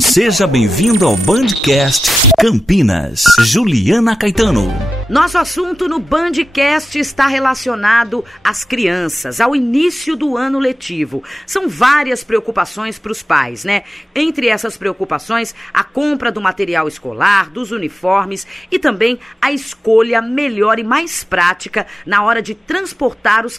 Seja bem-vindo ao Bandcast Campinas. Juliana Caetano. Nosso assunto no Bandcast está relacionado às crianças, ao início do ano letivo. São várias preocupações para os pais, né? Entre essas preocupações, a compra do material escolar, dos uniformes e também a escolha melhor e mais prática na hora de transportar os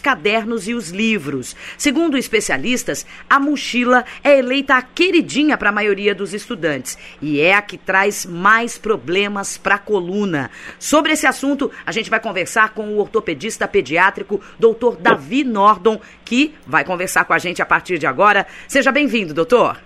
cadernos e os livros. Segundo especialistas, a mochila é eleita a queridinha para a maioria dos estudantes e é a que traz mais problemas para a coluna. Sobre esse assunto, a gente vai conversar com o ortopedista pediátrico, doutor Davi Nordon, que vai conversar com a gente a partir de agora. Seja bem-vindo, doutor.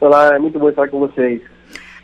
Olá, é muito bom estar com vocês.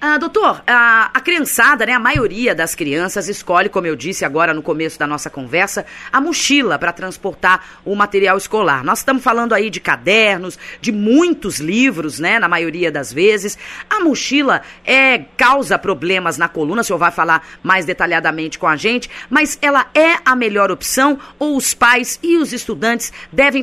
Ah, doutor, a, a, criançada, né, a maioria das crianças escolhe, como eu disse agora no começo da nossa conversa, a mochila para transportar o material escolar. Nós estamos falando aí de cadernos, de muitos livros, né, na maioria das vezes. A mochila é causa problemas na coluna, o senhor vai falar mais detalhadamente com a gente, mas ela é a melhor opção ou os pais e os estudantes devem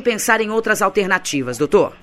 pensar em outras alternativas, doutor?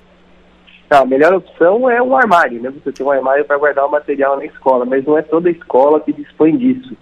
Tá, a melhor opção é um armário, né? Você tem um armário para guardar o material na escola, mas não é toda a escola que dispõe disso.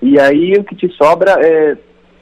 E aí o que te sobra é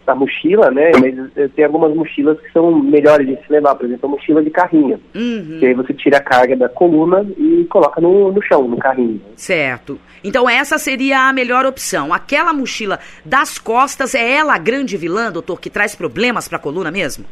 a mochila, né? Mas eh, tem algumas mochilas que são melhores de se levar, por exemplo, a mochila de carrinho. Uhum. Que aí você tira a carga da coluna e coloca no, no chão, no carrinho. Certo. Então essa seria a melhor opção. Aquela mochila das costas, é ela a grande vilã, doutor, que traz problemas para a coluna mesmo?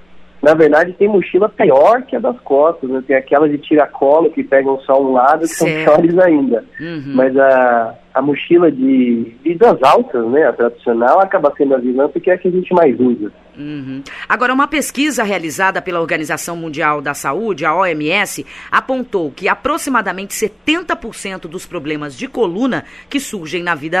Na verdade, tem mochila pior que a das costas, né? Tem aquelas de tiracolo que pegam só um lado que certo. são piores ainda. Uhum. Mas a, a mochila de, de altas, né, a tradicional, acaba sendo a vilã porque é a que a gente mais usa. Uhum. Agora, uma pesquisa realizada pela Organização Mundial da Saúde, a OMS, apontou que aproximadamente 70% dos problemas de coluna que surgem na vida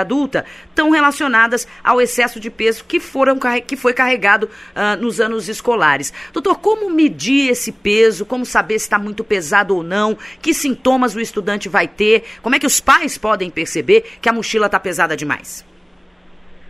adulta estão relacionadas ao excesso de peso que, foram, que foi carregado uh, nos anos escolares. Doutor, como medir esse peso? Como saber se está muito pesado ou não? Que sintomas o estudante vai ter? Como é que os pais podem perceber que a mochila está pesada demais?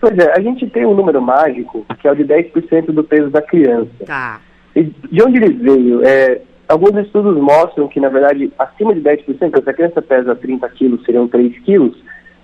Pois é, a gente tem um número mágico, que é o de 10% do peso da criança. Tá. E de onde ele veio? É, alguns estudos mostram que, na verdade, acima de 10%, se a criança pesa 30 quilos, seriam 3 quilos,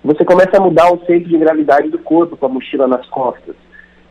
você começa a mudar o centro de gravidade do corpo com a mochila nas costas.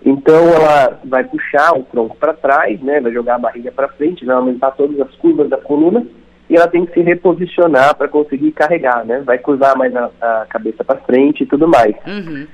Então ela vai puxar o tronco para trás, né, vai jogar a barriga para frente, vai aumentar todas as curvas da coluna e ela tem que se reposicionar para conseguir carregar, né? Vai cruzar mais a, a cabeça para frente e tudo mais. Uhum.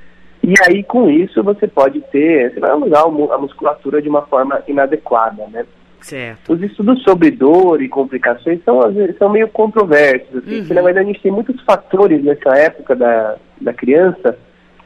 E aí, com isso, você pode ter, você vai usar a musculatura de uma forma inadequada, né? Certo. Os estudos sobre dor e complicações são, são meio controversos, assim, uhum. porque na verdade a gente tem muitos fatores nessa época da, da criança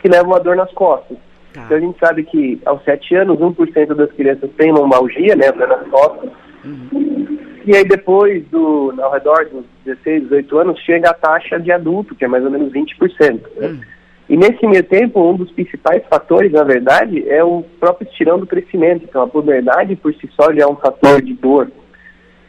que levam a dor nas costas. Tá. Então a gente sabe que aos 7 anos, 1% das crianças tem lombalgia, né, nas costas. Uhum. E aí depois, do, ao redor dos 16, 18 anos, chega a taxa de adulto, que é mais ou menos 20%. Né? Uhum. E nesse meio tempo, um dos principais fatores, na verdade, é o próprio estirão do crescimento. Então, a puberdade por si só já é um fator de dor.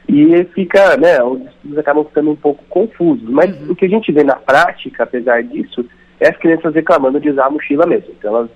E fica, né, os estudos acabam ficando um pouco confusos. Mas uhum. o que a gente vê na prática, apesar disso, é as crianças reclamando de usar a mochila mesmo. Então, elas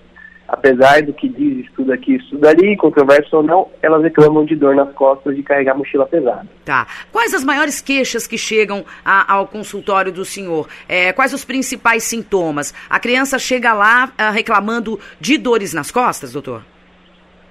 apesar do que diz estudo aqui, estudo ali, controverso ou não, elas reclamam de dor nas costas de carregar mochila pesada. Tá. Quais as maiores queixas que chegam a, ao consultório do senhor? É, quais os principais sintomas? A criança chega lá a, ah, reclamando de dores nas costas, doutor?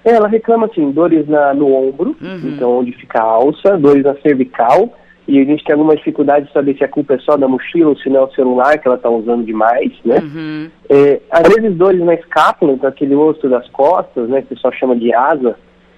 Ela reclama, assim, dores na, no ombro, uhum. então onde fica a alça, dores na cervical, e a gente tem alguma dificuldade de saber se a culpa é só da mochila ou se não é o celular que ela está usando demais, né? Uhum. É, às vezes dores na escápula, então aquele osso das costas, né, que o pessoal chama de asa,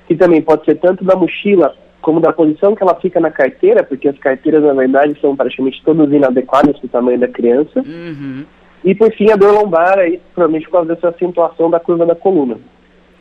que também pode ser tanto da mochila como da posição que ela fica na carteira, porque as carteiras, na verdade, são praticamente todas inadequadas para o tamanho da criança. Uhum. E, por fim, a dor lombar, aí, provavelmente por causa dessa acentuação da curva da coluna.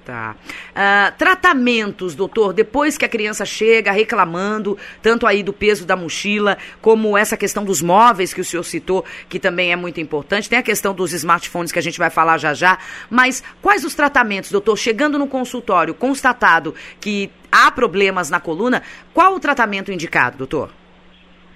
Tá. Uh, tratamentos, doutor, depois que a criança chega reclamando, tanto aí do peso da mochila, como essa questão dos móveis que o senhor citou, que também é muito importante. Tem a questão dos smartphones que a gente vai falar já já. Mas quais os tratamentos, doutor? Chegando no consultório, constatado que há problemas na coluna, qual o tratamento indicado, doutor?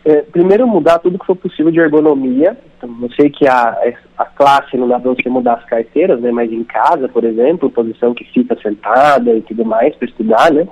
É, primeiro mudar tudo que for possível de ergonomia. Então, eu sei que a, a classe não dá para você mudar as carteiras, né? Mas em casa, por exemplo, posição que fica sentada e tudo mais para estudar, né?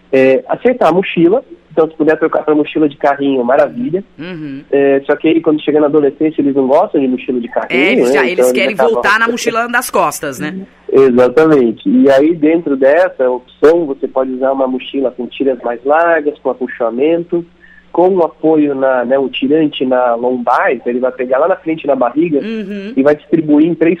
É, acertar a mochila, então se puder trocar para mochila de carrinho, maravilha. Uhum. É, só que quando chega na adolescência eles não gostam de mochila de carrinho. É, eles, já, né? eles então, querem eles voltar na mochila das costas, né? Exatamente. E aí dentro dessa opção você pode usar uma mochila com tiras mais largas, com apuxamento, com um apoio na, né, o tirante na lombar, então ele vai pegar lá na frente na barriga uhum. e vai distribuir em três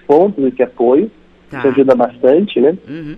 pontos esse apoio. Tá. Isso ajuda bastante, né? Uhum.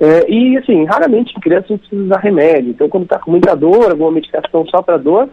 É, e, assim, raramente em criança a gente precisa usar remédio. Então, quando está com muita dor, alguma medicação só para dor,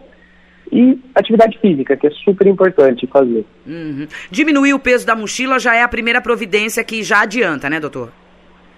e atividade física, que é super importante fazer. Uhum. Diminuir o peso da mochila já é a primeira providência que já adianta, né, doutor?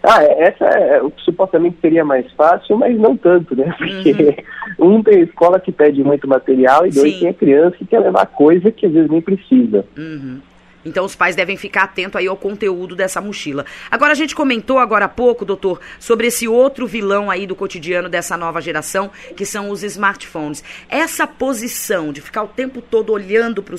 Ah, é, essa é o que supostamente seria mais fácil, mas não tanto, né? Porque uhum. um tem escola que pede muito material e dois Sim. tem a criança que quer levar coisa que às vezes nem precisa. Uhum. Então os pais devem ficar atentos aí ao conteúdo dessa mochila. Agora a gente comentou agora há pouco, doutor, sobre esse outro vilão aí do cotidiano dessa nova geração, que são os smartphones. Essa posição de ficar o tempo todo olhando para o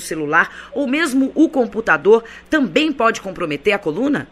celular ou mesmo o computador também pode comprometer a coluna?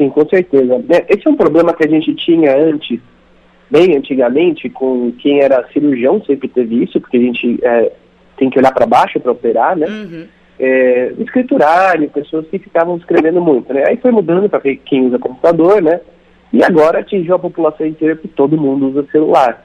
Sim, com certeza. É, esse é um problema que a gente tinha antes, bem antigamente, com quem era cirurgião, sempre teve isso, porque a gente é, tem que olhar para baixo para operar, né? Uhum é, escriturário, pessoas que ficavam escrevendo muito, né? Aí foi mudando para quem usa computador, né? E agora atingiu a população inteira porque todo mundo usa celular.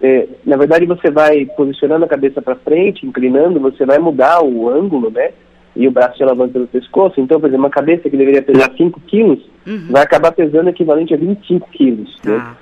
É, na verdade, você vai posicionando a cabeça para frente, inclinando, você vai mudar o ângulo, né? E o braço se alavanca no pescoço. Então, por exemplo, uma cabeça que deveria pesar 5 quilos, uhum. vai acabar pesando equivalente a 25 quilos. Né? Ah.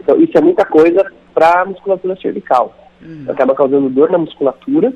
Então, isso é muita coisa para a musculatura cervical. Uhum. Acaba causando dor na musculatura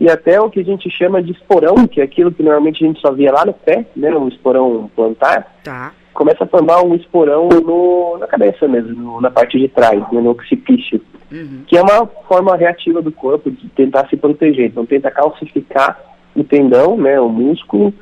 e até o que a gente chama de esporão, que é aquilo que normalmente a gente só via lá no pé, né, um esporão plantar, tá. começa a formar um esporão no, na cabeça mesmo, no, na parte de trás, né, no occipício, uhum. que é uma forma reativa do corpo de tentar se proteger, então tenta calcificar o tendão, né, o músculo,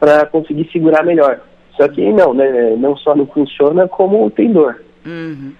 para conseguir segurar melhor. Só que não, né, não só não funciona como tem dor. Uhum.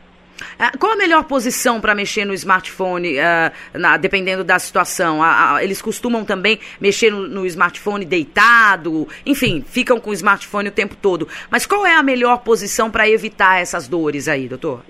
Ah, qual a melhor posição para mexer no smartphone, uh, na, dependendo da situação? Uh, uh, eles costumam também mexer no, no, smartphone deitado, enfim, ficam com o smartphone o tempo todo. Mas qual é a melhor posição para evitar essas dores aí, doutor?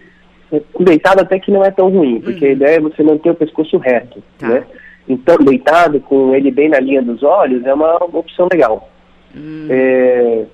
Deitado até que não é tão ruim, porque uhum. a ideia é você manter o pescoço reto, tá. né? Então, deitado, com ele bem na linha dos olhos, é uma opção legal. Hum. É,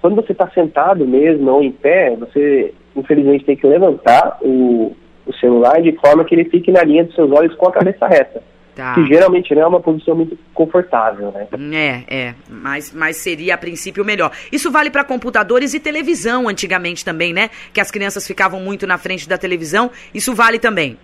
quando você está sentado mesmo ou em pé, você infelizmente tem que levantar o, o celular de forma que ele fique na linha dos seus olhos com a cabeça reta. Tá. Que geralmente não é uma posição muito confortável, né? É, é. Mas, mas seria a princípio melhor. Isso vale para computadores e televisão antigamente também, né? Que as crianças ficavam muito na frente da televisão. Isso vale também.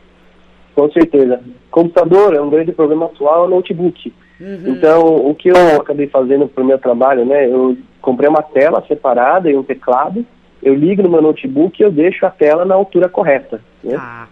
Com certeza. Computador é um grande problema atual, é o notebook. Uhum. Então, o que eu acabei fazendo para o meu trabalho, né? Eu comprei uma tela separada e um teclado eu ligo no meu notebook e eu deixo a tela na altura correta. Né? Ah.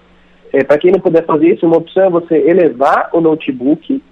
É, Para quem não puder fazer isso, uma opção é você elevar o notebook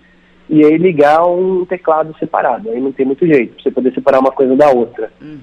e aí ligar um teclado separado. Aí não tem muito jeito, pra você poder separar uma coisa da outra. Uhum.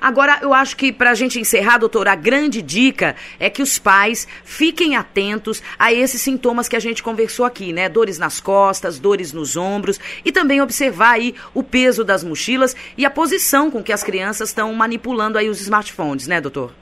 Agora, eu acho que para a gente encerrar, doutor, a grande dica é que os pais fiquem atentos a esses sintomas que a gente conversou aqui, né? Dores nas costas, dores nos ombros e também observar aí o peso das mochilas e a posição com que as crianças estão manipulando aí os smartphones, né, doutor?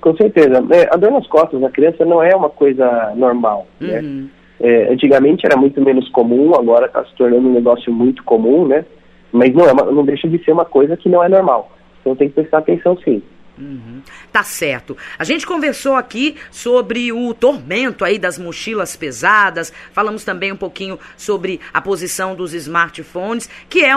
Com certeza. É, a dor nas costas na criança não é uma coisa normal, né? uhum. né? É, antigamente era muito menos comum, agora está se tornando um negócio muito comum, né? Mas não, é uma, não deixa de ser uma coisa que não é normal. Então tem que prestar atenção sim. Uhum. Tá certo. A gente conversou aqui sobre o tormento aí das mochilas pesadas, falamos também um pouquinho sobre a posição dos smartphones, que é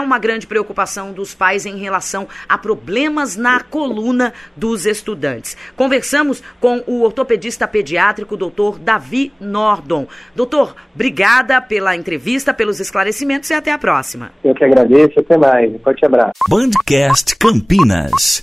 uma grande preocupação dos pais em relação a problemas na coluna dos estudantes. Conversamos com o ortopedista pediátrico, doutor Davi Nordon. Doutor, obrigada pela entrevista, pelos esclarecimentos e até a próxima. Eu que agradeço, até mais. Um forte abraço. Bandcast Campinas.